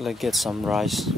Let's get some rice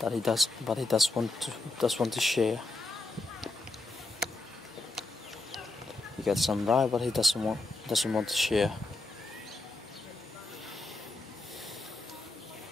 that he does but he does want to does want to share. He got some rice but he doesn't want doesn't want to share.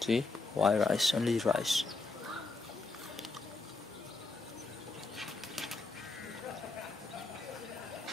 See? White rice only rice.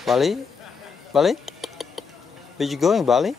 Bally? Bally? Where you going Bally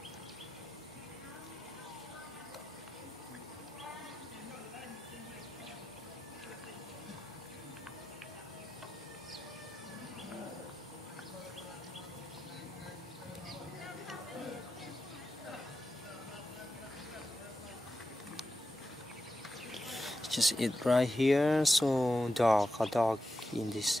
just eat right here. So dark a dark in this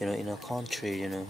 you know in a country you know.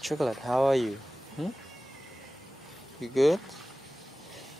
Chocolate how are you? Hmm? you good?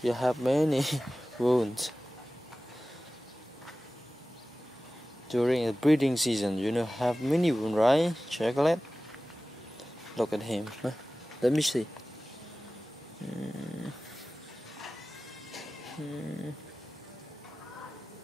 You have many wounds during the breeding season you know have many wounds right chocolate look at him let me see mm. Mm.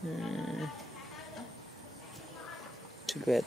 Mm. too bad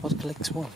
what collects one?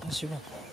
What's your one?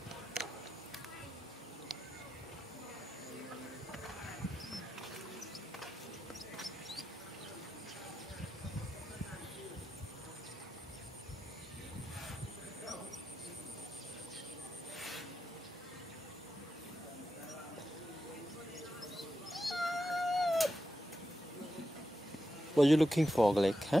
What are you looking for, Click? Huh?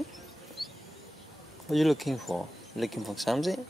What are you looking for? Looking for something?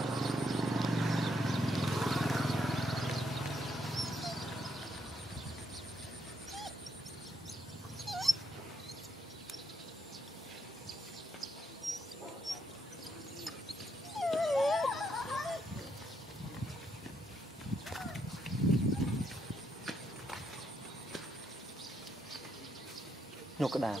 នោះក្តាម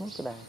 នោះក្តាម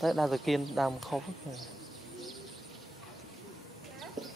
តែដើរទៅគៀនដើមខុស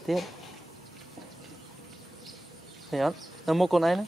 ទៀតឃើញអត់នៅមុខខ្លួនឯងណា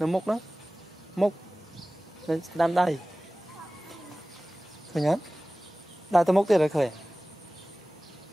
នៅមុខណាមុខនៅស្ដាំដៃឃើញអត់ដើរទៅមុខទៀតអត់ឃើញ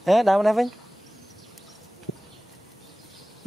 ហេដើរមកណាវិញ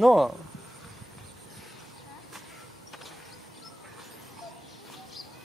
នោះ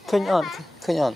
khởi nhọn khởi nhọn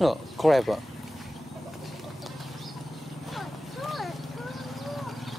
no à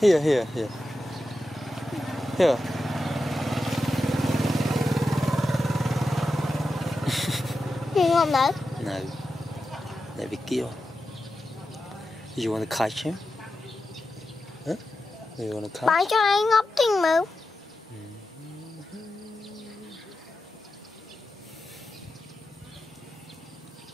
here here here here You want that? No. No big deal. You want to catch him? Huh? You want to catch? Bạn